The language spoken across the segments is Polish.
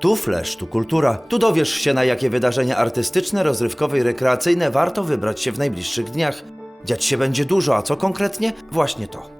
Tu Flash, tu kultura. Tu dowiesz się na jakie wydarzenia artystyczne, rozrywkowe i rekreacyjne warto wybrać się w najbliższych dniach. Dziać się będzie dużo, a co konkretnie? Właśnie to.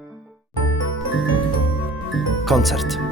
Koncert.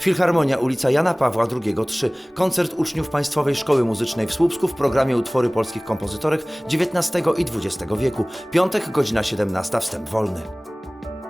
Filharmonia ulica Jana Pawła II 3. Koncert uczniów Państwowej Szkoły Muzycznej w Słupsku w programie Utwory polskich kompozytorek XIX i XX wieku. Piątek, godzina 17, wstęp wolny.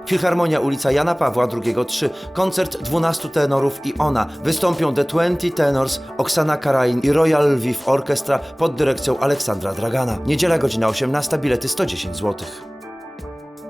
Filharmonia ulica Jana Pawła II 3. Koncert 12 tenorów i ona. Wystąpią The 20 Tenors, Oksana Karain i Royal Lviv Orchestra pod dyrekcją Aleksandra Dragana. Niedziela godzina 18, bilety 110 zł.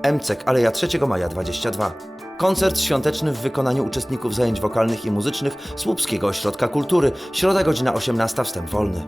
MCEK, Aleja 3 maja 22. Koncert świąteczny w wykonaniu uczestników zajęć wokalnych i muzycznych Słupskiego Ośrodka Kultury. Środa godzina 18, wstęp wolny.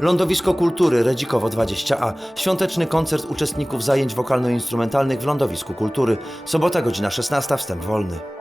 Lądowisko Kultury Redzikowo 20A. Świąteczny koncert uczestników zajęć wokalno-instrumentalnych w Lądowisku Kultury. Sobota godzina 16, wstęp wolny.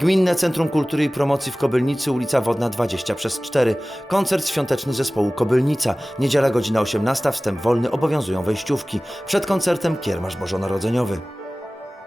Gminne Centrum Kultury i Promocji w Kobylnicy, ulica Wodna 20 przez 4. Koncert świąteczny zespołu Kobylnica. Niedziela godzina 18, wstęp wolny, obowiązują wejściówki. Przed koncertem kiermasz bożonarodzeniowy.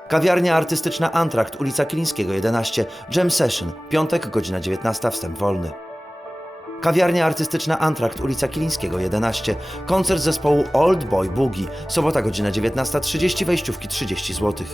Kawiarnia artystyczna Antrakt, ulica Kilińskiego 11. Jam Session. Piątek, godzina 19, wstęp wolny. Kawiarnia artystyczna Antrakt, ulica Kilińskiego 11. Koncert zespołu Old Boy Boogie. Sobota godzina 19.30, wejściówki 30 zł.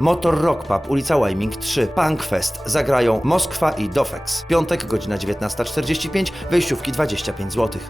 Motor Rock Pub, ulica Wyming 3. Punk Fest. Zagrają Moskwa i Dofex. Piątek, godzina 19.45, wejściówki 25 zł.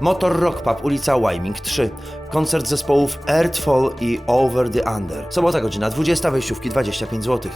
Motor Rock Pub, ulica Wyming 3. Koncert zespołów Earthfall i Over the Under. Sobota, godzina 20, wejściówki 25 zł.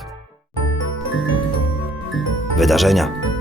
Wydarzenia.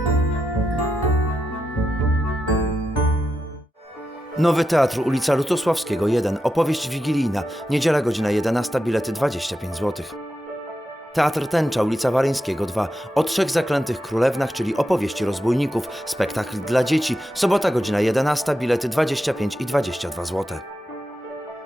Nowy Teatr, ulica Lutosławskiego 1, opowieść wigilijna, niedziela godzina 11, bilety 25 zł. Teatr Tęcza, ulica Waryńskiego 2, o trzech zaklętych królewnach, czyli opowieści rozbójników, spektakl dla dzieci, sobota godzina 11, bilety 25 i 22 zł.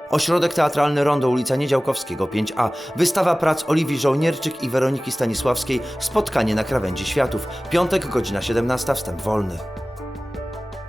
Ośrodek Teatralny Rondo, ulica Niedziałkowskiego 5A, wystawa prac Oliwii Żołnierczyk i Weroniki Stanisławskiej, spotkanie na krawędzi światów, piątek godzina 17, wstęp wolny.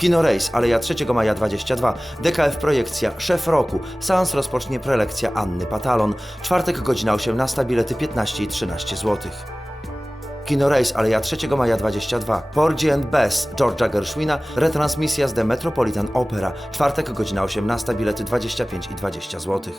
Kino Race, Aleja 3 maja 22, DKF Projekcja, Szef Roku, seans rozpocznie prelekcja Anny Patalon, czwartek godzina 18, bilety 15 i 13 zł. Kino Race, Aleja 3 maja 22, Porgy and Bess, George'a Gershwina, retransmisja z The Metropolitan Opera, czwartek godzina 18, bilety 25 i 20 zł.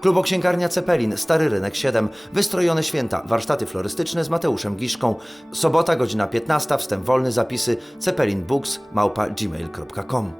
Kluboksięgarnia Cepelin, Stary Rynek 7, Wystrojone Święta, warsztaty florystyczne z Mateuszem Giszką. Sobota, godzina 15, wstęp wolny, zapisy cepelinbooks, małpa gmail.com.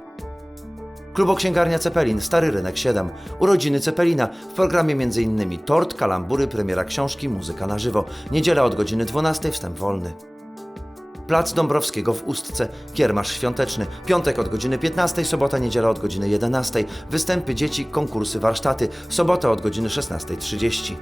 Kluboksięgarnia Cepelin, Stary Rynek 7, urodziny Cepelina, w programie m.in. tort, kalambury, premiera książki, muzyka na żywo. Niedziela od godziny 12, wstęp wolny. Plac Dąbrowskiego w Ustce, kiermasz świąteczny, piątek od godziny 15, sobota, niedziela od godziny 11, występy dzieci, konkursy, warsztaty, sobota od godziny 16.30.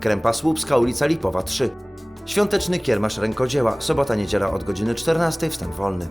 Krępa Słupska, ulica Lipowa 3. Świąteczny kiermasz rękodzieła, sobota, niedziela od godziny 14, wstęp wolny.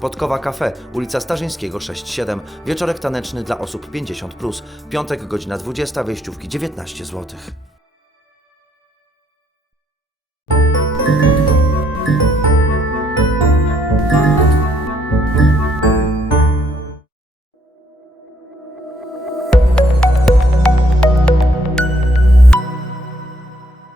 Podkowa Cafe, ulica Starzyńskiego 6-7, wieczorek taneczny dla osób 50+, piątek godzina 20, wejściówki 19 zł.